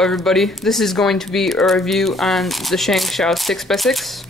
everybody, this is going to be a review on the Shang ShengShou 6x6.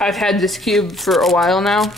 I've had this cube for a while now,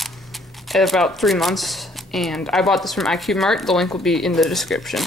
about three months, and I bought this from iCubeMart. The link will be in the description.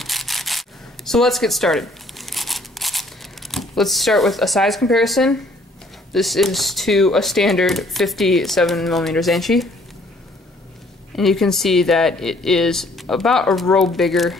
So let's get started. Let's start with a size comparison. This is to a standard 57 millimeters Zhanchi. And you can see that it is about a row bigger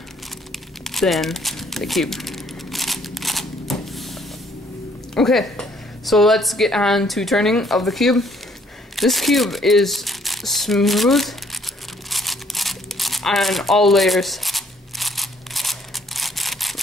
than the cube. Okay, so let's get on to turning of the cube. This cube is smooth on all layers.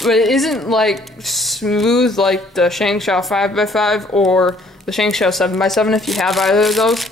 But it isn't like smooth like the ShengShou 5x5 or the ShengShou 7x7 if you have either of those.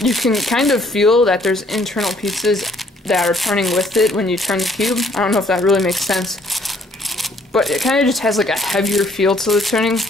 You can kind of feel that there's internal pieces that are turning with it when you turn the cube. I don't know if that really makes sense. But it kind of just has like a heavier feel to the turning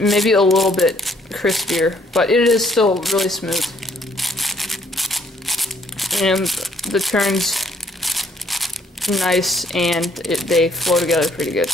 maybe a little bit crispier, but it is still really smooth. And the turns nice and it, they flow together pretty good.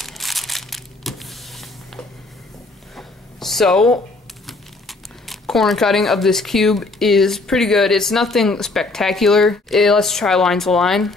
So, corner cutting of this cube is pretty good. It's nothing spectacular. It, let's try line to line.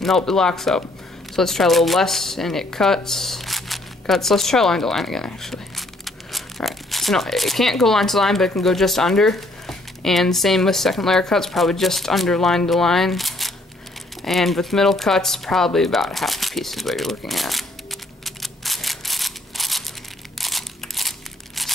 Nope, it locks up. So let's try a little less and it cuts. Cuts. Let's try line to line again, actually. Alright, so no, it can't go line to line, but it can go just under. And same with second layer cuts, probably just under line to line. And with middle cuts, probably about half the piece is what you're looking at.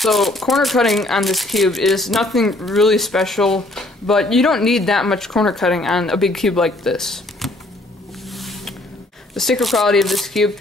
So corner cutting on this cube is nothing really special, but you don't need that much corner cutting on a big cube like this. The sticker quality of this cube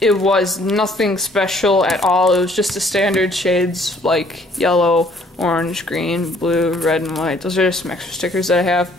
it was nothing special at all. It was just the standard shades like yellow, orange, green, blue, red, and white. Those are just some extra stickers that I have.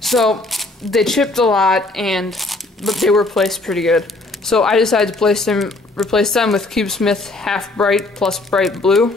So they chipped a lot, and but they were placed pretty good. So I decided to place them, replace them with CubeSmith Half Bright plus Bright Blue,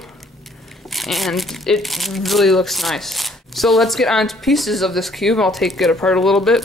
and it really looks nice. So let's get on to pieces of this cube. I'll take it apart a little bit.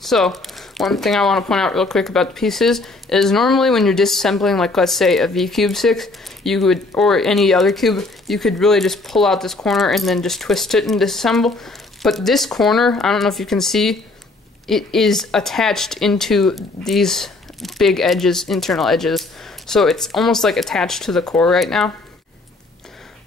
So one thing I want to point out real quick about the pieces is normally when you're disassembling, like let's say a V Cube 6, you would, or any other cube, you could really just pull out this corner and then just twist it and disassemble. But this corner, I don't know if you can see, it is attached into these big edges, internal edges. So it's almost like attached to the core right now.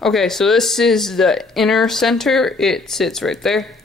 Okay, so this is the inner center. It sits right there.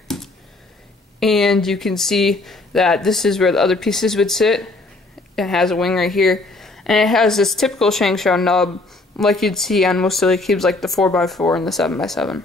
And you can see that this is where the other pieces would sit. It has a wing right here. And it has this typical ShengShou nub like you'd see on most of the cubes like the 4x4 and the 7x7.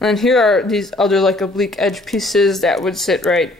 And here are these other like oblique edge pieces that would sit right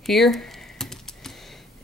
here.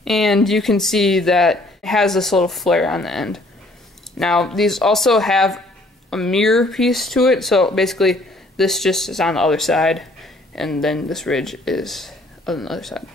And you can see that it has this little flare on the end. Now, these also have a mirror piece to it, so basically this just is on the other side, and then this ridge is on the other side.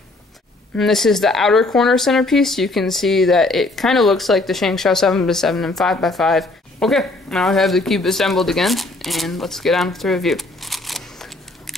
And this is the outer corner centerpiece. You can see that it kind of looks like the ShengShou 7x7 and 5x5. Okay, now I have the cube assembled again, and let's get on with the review.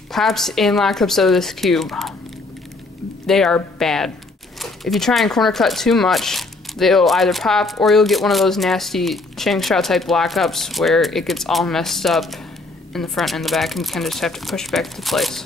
Pops and lockups of this cube, they are bad. If you try and corner cut too much, they'll either pop or you'll get one of those nasty ShengShou type lockups where it gets all messed up in the front and the back and kind of just have to push back to place.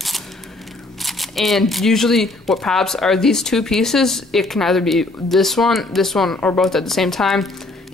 And usually what pops are these two pieces. It can either be this one, this one, or both at the same time.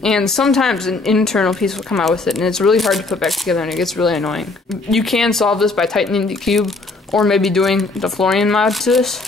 And sometimes an internal piece will come out with it, and it's really hard to put back together, and it gets really annoying. You can solve this by tightening the cube, or maybe doing the Florian mod to this.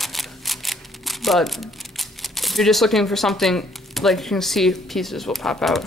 But if you're just looking for something, like you can see, pieces will pop out.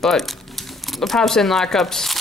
But the pops and lockups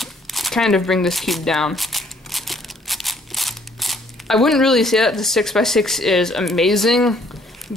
kind of bring this cube down. I wouldn't really say that the 6x6 is amazing,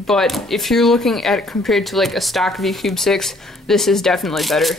but if you're looking at it compared to like a stock V-Cube 6, this is definitely better.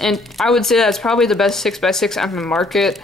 And I would say that's probably the best 6x6 on the market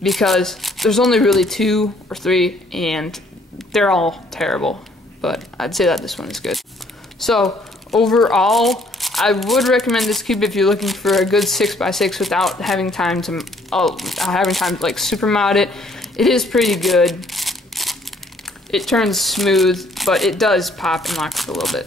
because there's only really two or three and they're all terrible. But I'd say that this one is good. So overall, I would recommend this cube if you're looking for a good 6x6 without having time to oh, having time to like super mod it. It is pretty good. It turns smooth, but it does pop and lock up a little bit.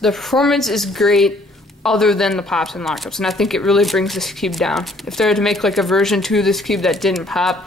The performance is great other than the pops and lockups, and I think it really brings this cube down. If they were to make like a version 2 of this cube that didn't pop,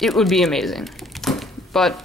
it would be amazing. But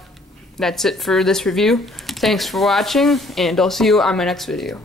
that's it for this review. Thanks for watching, and I'll see you on my next video.